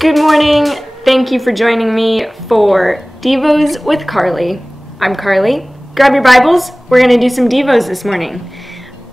Good morning. Thank you for joining me for Devos with Carly. I'm Carly. Grab your Bibles. We're going to do some Devos this morning.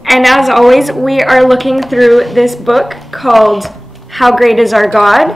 And as always, we are looking through this book called How Great is Our God?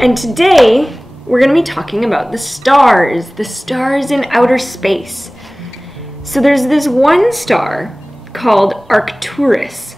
And today, we're going to be talking about the stars, the stars in outer space. So there's this one star called Arcturus,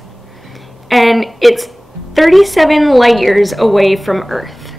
and it's 37 light years away from Earth.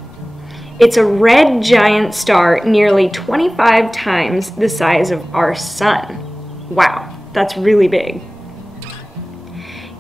It's a red giant star nearly 25 times the size of our sun. Wow, that's really big.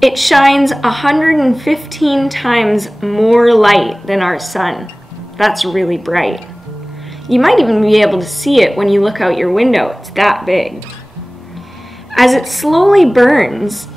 It shines 115 times more light than our sun. That's really bright. You might even be able to see it when you look out your window. It's that big. As it slowly burns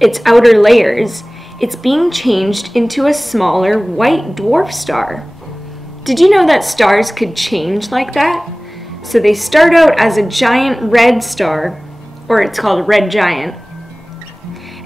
its outer layers, it's being changed into a smaller white dwarf star. Did you know that stars could change like that? So they start out as a giant red star, or it's called a red giant,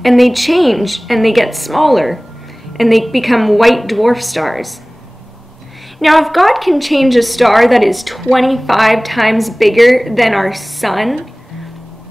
and they change and they get smaller and they become white dwarf stars. Now, if God can change a star that is 25 times bigger than our sun,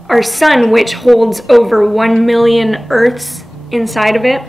our sun, which holds over 1 million Earths inside of it,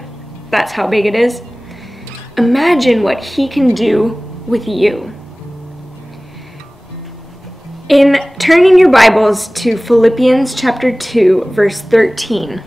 that's how big it is. Imagine what he can do with you. In turning your Bibles to Philippians chapter 2, verse 13.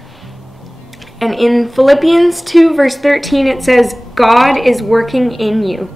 And in Philippians 2, verse 13, it says, God is working in you.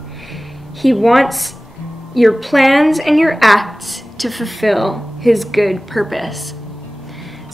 He wants your plans and your acts to fulfill his good purpose.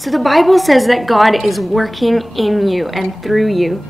So the Bible says that God is working in you and through you.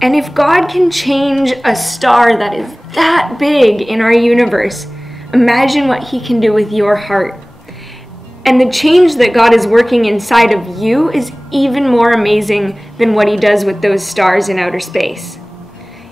And if God can change a star that is that big in our universe, imagine what He can do with your heart. And the change that God is working inside of you is even more amazing than what He does with those stars in outer space.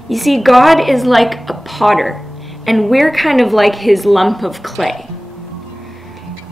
You see, God is like a potter, and we're kind of like His lump of clay.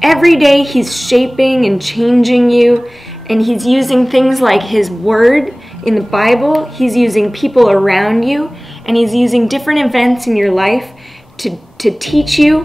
Every day He's shaping and changing you, and He's using things like His Word in the Bible, He's using people around you and He's using different events in your life to, to teach you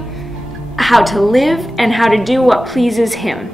how to live and how to do what pleases Him.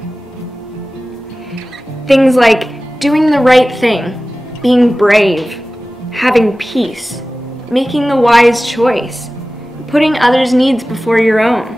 Things like doing the right thing, being brave, having peace, making the wise choice, putting others' needs before your own.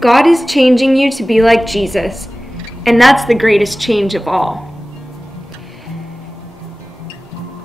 God is changing you to be like Jesus, and that's the greatest change of all.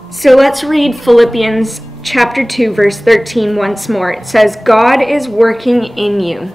So let's read Philippians chapter 2 verse 13 once more. It says God is working in you.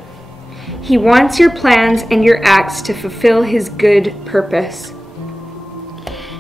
He wants your plans and your acts to fulfill his good purpose.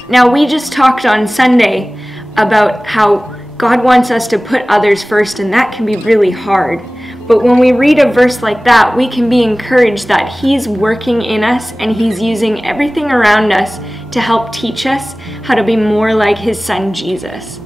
Now we just talked on Sunday about how God wants us to put others first and that can be really hard. But when we read a verse like that, we can be encouraged that He's working in us and He's using everything around us to help teach us how to be more like his son Jesus.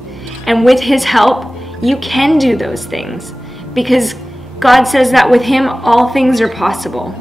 And with his help, you can do those things because God says that with him, all things are possible.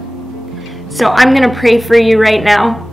So I'm going to pray for you right now.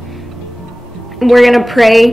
We're going to pray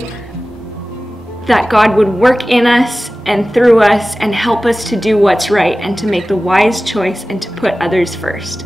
that God would work in us and through us and help us to do what's right and to make the wise choice and to put others first.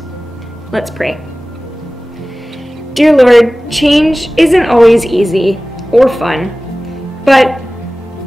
Let's pray. Dear Lord, change isn't always easy or fun, but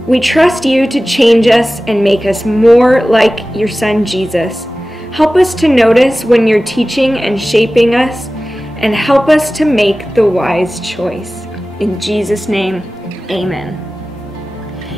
we trust you to change us and make us more like your Son Jesus. Help us to notice when you're teaching and shaping us, and help us to make the wise choice. In Jesus' name, amen.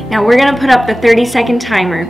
Now we're going to put up the 30 second timer,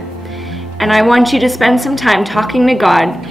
and I want you to spend some time talking to God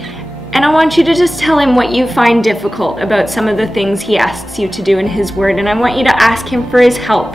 and I want you to just tell him what you find difficult about some of the things he asks you to do in his word. And I want you to ask him for his help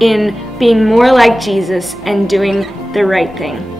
in being more like Jesus and doing the right thing.